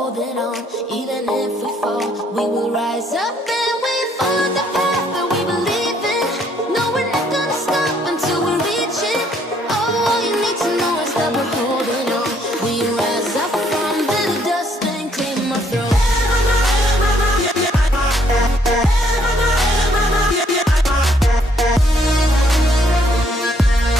holding on, even if.